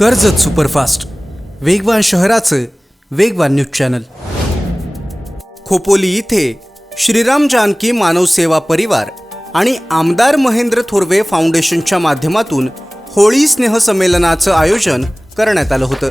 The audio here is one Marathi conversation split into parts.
कर्जत सुपरफास्ट. वेगवान शहराचं वेगवान न्यूज चॅनल. खोपोली इथे श्रीराम जानकी मानव सेवा परिवार आणि आमदार महेंद्र थोरवे फाउंडेशनच्या माध्यमातून होळी स्नेहसंमेलनाचं आयोजन करण्यात आलं होतं.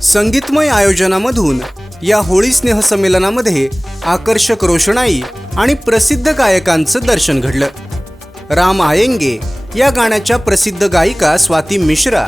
संगीतमय आयोजनामधून या होळी स्नेहसंमेलनामध्ये आकर्षक रोषणाई आणि प्रसिद्ध गायकांचं दर्शन घडलं. राम आयेंगे या गाण्याच्या प्रसिद्ध गायिका स्वाती मिश्रा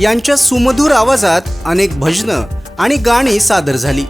यांच्या सुमधूर आवाजात अनेक भजनं आणि गाणी सादर झाली.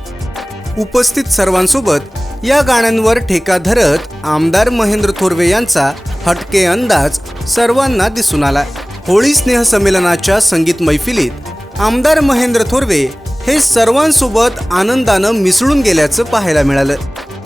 उपस्थित सर्वांसोबत या गाण्यांवर ठेका धरत आमदार महेंद्र थोरवे यांचा हटके अंदाज सर्वांना दिसून आला. होळी स्नेह संमेलनाच्या संगीत मैफिलीत आमदार महेंद्र थोरवे हे सर्वांसोबत आनंदानं मिसळून गेल्याचं पाहायला मिळालं.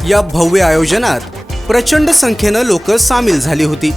या भव्य आयोजनात प्रचंड संख्येनं लोक सामील झाली होती.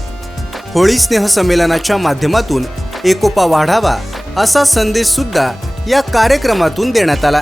होळी स्नेह संमेलनाच्या माध्यमातून एकोपा वाढावा असा संदेश सुद्धा या कार्यक्रमातून देण्यात आला.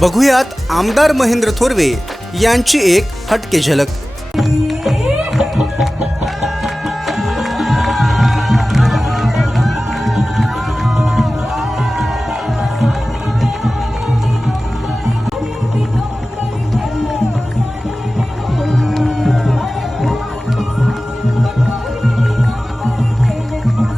बघूयात आमदार महेंद्र थोरवे यांची एक हटके झलक.